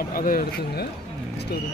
அப்- அதை எடுத்துங்க Next ஒரு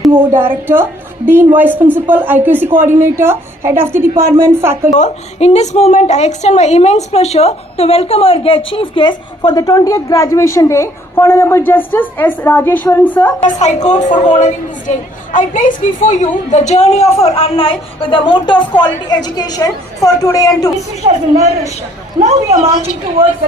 CEO Director, Dean Vice Principal, IQC Coordinator, Head of the Department, Faculty. In this moment, I extend my immense pleasure to welcome our Chief Guest for the 20th Graduation Day, Honorable Justice S. Rajeshwaran Sir, as High Court for honoring this day. I place before you the journey of our alumni with the motto of quality education for today and tomorrow. This has nourished. Now we are marching towards the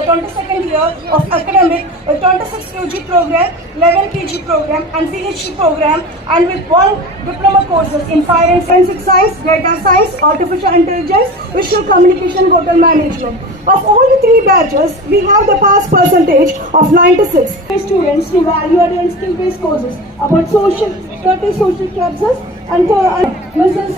22nd year of academic with 26 UG program, 11 PG program and PhD program and with one diploma courses in fire and forensic science, data science, artificial intelligence, visual communication, hotel management. Of all the three batches, we have the pass percentage of 96. Students to value-added and skill-based courses about social, 30 social clubs and uh, Mrs.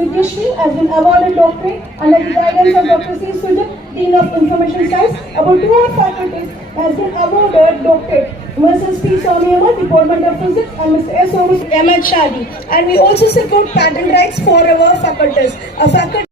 Vidyashri has been awarded doctorate under the guidance of Dr. C. Dean of Information Science. About two faculties has been awarded doctorate. Mrs. P. Swamiyama, Department of Physics, and Mr. S. O. M. Shadi. And we also secured patent rights for our faculties. A faculty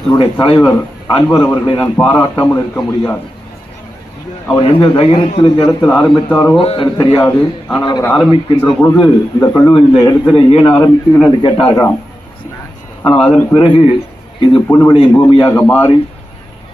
என்னுடைய தலைவர் அன்பர் அவர்களை நான் பாராட்டாமல் இருக்க முடியாது அவர் எந்த தைரியத்தில் இந்த இடத்தில் ஆரம்பித்தாரோ எனக்கு தெரியாது ஆனால் அவர் ஆரம்பிக்கின்ற பொழுது இந்த கல்லூரி இந்த இடத்துல ஏன் ஆரம்பித்தது என்று கேட்டார்களாம் ஆனால் அதன் பிறகு இது பொன்வெளியின் பூமியாக மாறி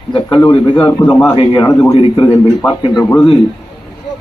இந்த கல்லூரி மிக அற்புதமாக இங்கே நடந்து கொண்டிருக்கிறது என்பதை பார்க்கின்ற பொழுது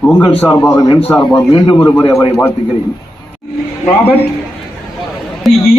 உங்கள் சார்பாக என் சார்பாக மீண்டும் ஒரு முறை அவரை வாழ்த்துகிறேன் Robert E.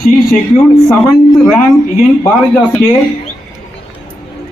She secured seventh rank in Bharatiya K.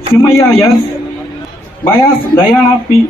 Simaya S. Bias Diana P.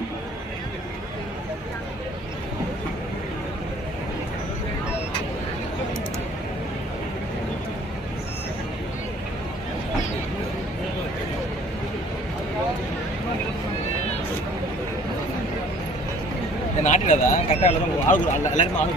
நாட்டினதா கரெக்டாக எல்லாரும் ஆளு எல்லாருமே ஆளு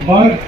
Bar.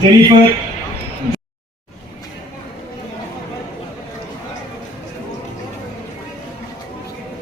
Jennifer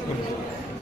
Gracias.